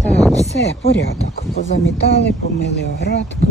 Так, все, порядок. Позамітали, помили оградку.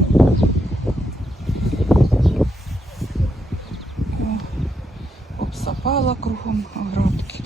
Обсапала кругом оградки.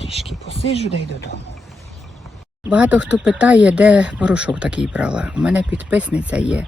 Трішки посижу, дай додому. Багато хто питає, де порошок такий брала. У мене підписниця є.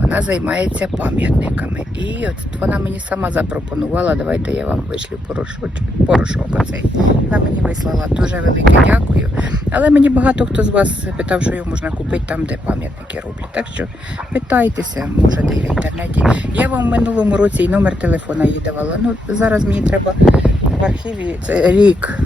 Вона займається пам'ятниками. І от вона мені сама запропонувала, давайте я вам вишлю порошок, порошок оцей. Вона мені вислала дуже велике дякую. Але мені багато хто з вас питав, що його можна купити там, де пам'ятники роблять. Так що питайтеся, може, де в інтернеті. Я вам в минулому році і номер телефона їй давала. Ну зараз мені треба в архіві це рік.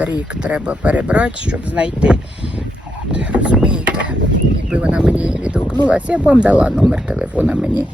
Рік треба перебрати, щоб знайти. Розумієте, якби вона мені відгукнулася, я б вам дала номер телефона, мені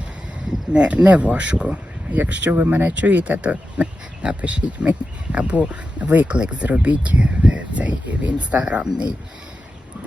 не, не важко. Якщо ви мене чуєте, то напишіть мені або виклик зробіть е, цей в інстаграмний,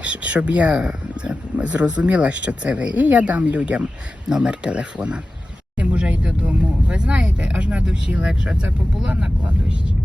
щоб я зрозуміла, що це ви. І я дам людям номер телефона. Тим уже й додому. Ви знаєте, аж на душі легше. Це побула на кладовищі.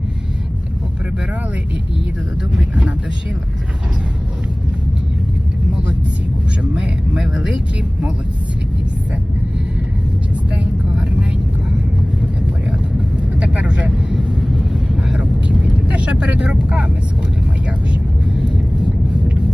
Поприбирали і, їду додому, а на душі легше. Молодці. В общем, ми, ми великі, молодці. І все. Чистенько, гарненько. Буде порядок. А тепер уже на гробки підемо. Та ще перед гробками сходимо, як же.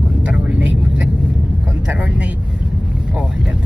Контрольний буде. Контрольний огляд.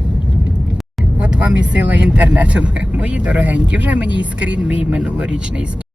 От вам і сила інтернету. Мої дорогенькі, вже мені і скрін мій минулорічний скрін.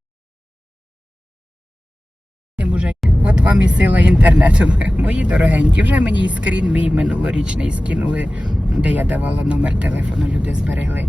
От вам і сила інтернету. Мої дорогенькі, вже мені і скрін мій минулорічний скинули, де я давала номер телефону, люди зберегли.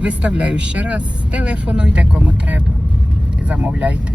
Виставляю ще раз, телефонуйте кому треба. Замовляйте.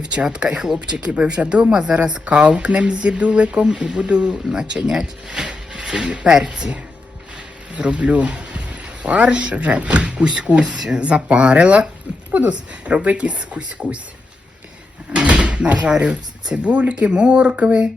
Дівчатка і хлопчики, ви вже вдома. Зараз кавкнем з дідуликом і буду начиняти ці перці. Зроблю фарш, вже кусь-кусь запарила. Буду робити із кусь-кусь. Нажарю цибульки, моркви,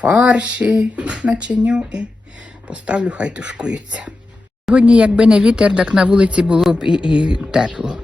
фарші, начиню і поставлю, хай тушкуються. Сьогодні, якби не вітер, так на вулиці було б і, і тепло.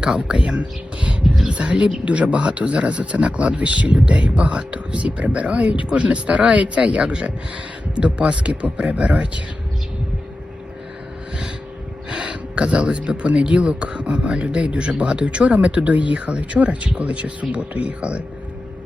Кавкаєм. Взагалі дуже багато зараз оце на кладбищі людей. Багато. Всі прибирають, кожен старається, як же до Пасхи поприбирати. Казалось би, понеділок, а- людей дуже багато. Вчора ми туди їхали. Вчора чи коли чи в суботу їхали?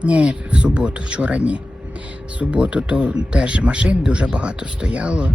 Ні, в суботу, вчора ні. В суботу то теж машин дуже багато стояло.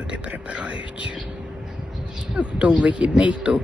Люди прибирають. Хто у вихідний, хто в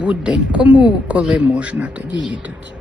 буддень. Кому коли можна, тоді їдуть.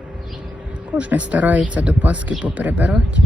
Кожен старається до Пасхи поприбирати.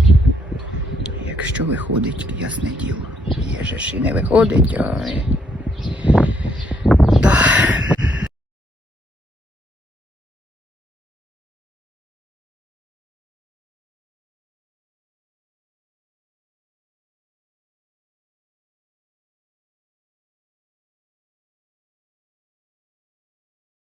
Якщо виходить, ясне діло. Є ж і не виходить, а.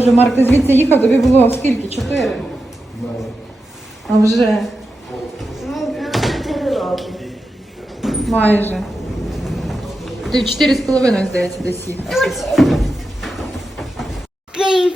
Боже, Марк, ти звідси їхав, тобі було скільки? Чотири? А вже. Ну, 4 роки. Майже. Ти чотири з половиною, здається, десь їхав. Київ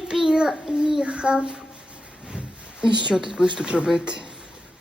їхав. І що ти будеш тут робити?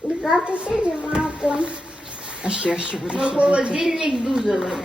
Гратися з матом. А ще що будеш На холодильник дуже великий.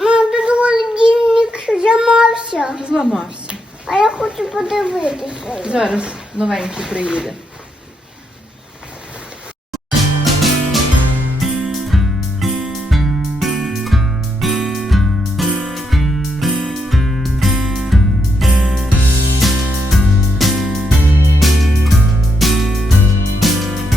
Мам, тут холодильник зламався. Зламався. А я хочу подивитися. Зараз новенький приїде.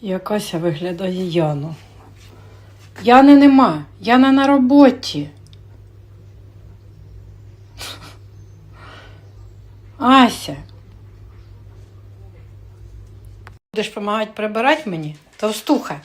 Як Ася виглядає Яну. Яни нема, Яна на роботі. Ася. Будеш допомагати прибирати мені? Товстуха.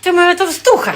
Ти моя товстуха.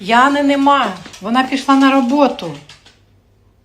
Яни нема. Вона пішла на роботу.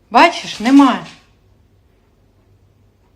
Бачиш, нема.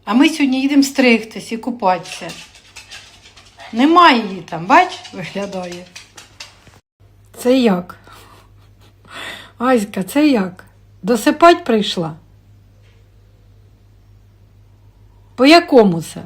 А ми сьогодні їдемо стригтись і купатися. Нема її там, бач, виглядає. Це як? Аська, це як? Досипать прийшла? По якому це?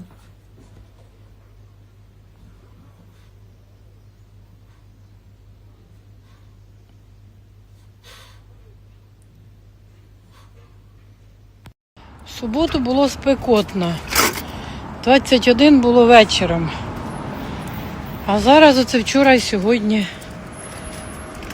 В суботу було спекотно. 21 було вечором. А зараз оце вчора і сьогодні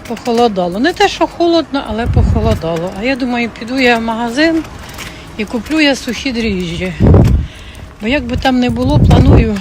похолодало. Не те, що холодно, але похолодало. А я думаю, піду я в магазин і куплю я сухі дріжджі. Бо як би там не було, планую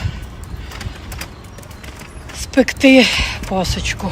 спекти пасочку.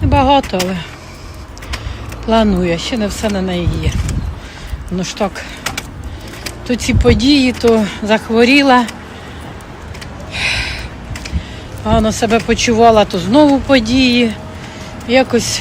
Небагато, але планую, ще не все на неї є. Ну ж так, то ці події, то захворіла, погано себе почувала, то знову події. Якось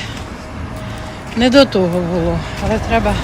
не до того було. Але треба,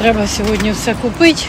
треба сьогодні все купити.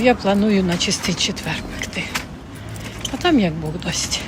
Я планую на чистий четвер пекти. А там як Бог дасть.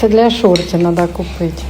Це для шорті треба купити.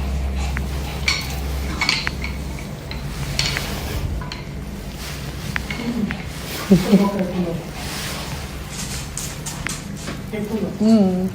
М.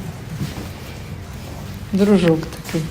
Дружок такий.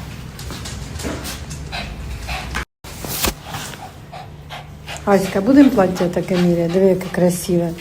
Аська, будемо плаття таке міряти? Диви, яке красиве.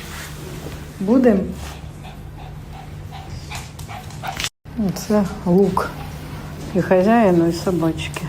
Будемо? Це лук і хазяїну, і собачки.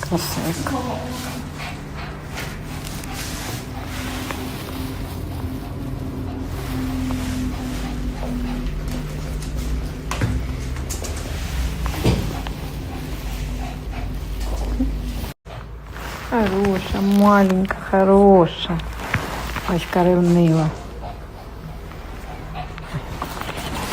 Красивка. Хороша, маленька, хороша. Ачка ревнива.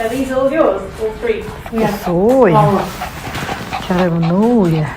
Are these all yours? All three? Yes. Yeah. Oh. Oh. I don't know, yeah.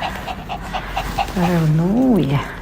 I don't know, yeah.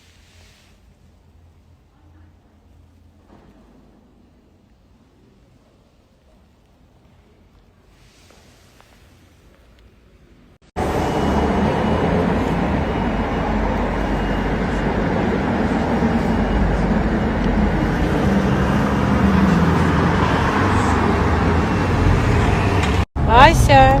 Ася,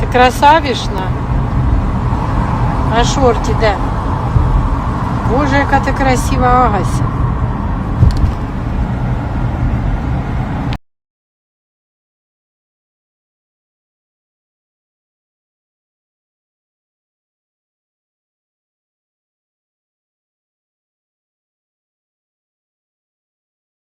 ти красавішна. А шорті де? Боже, яка ти красива Ася.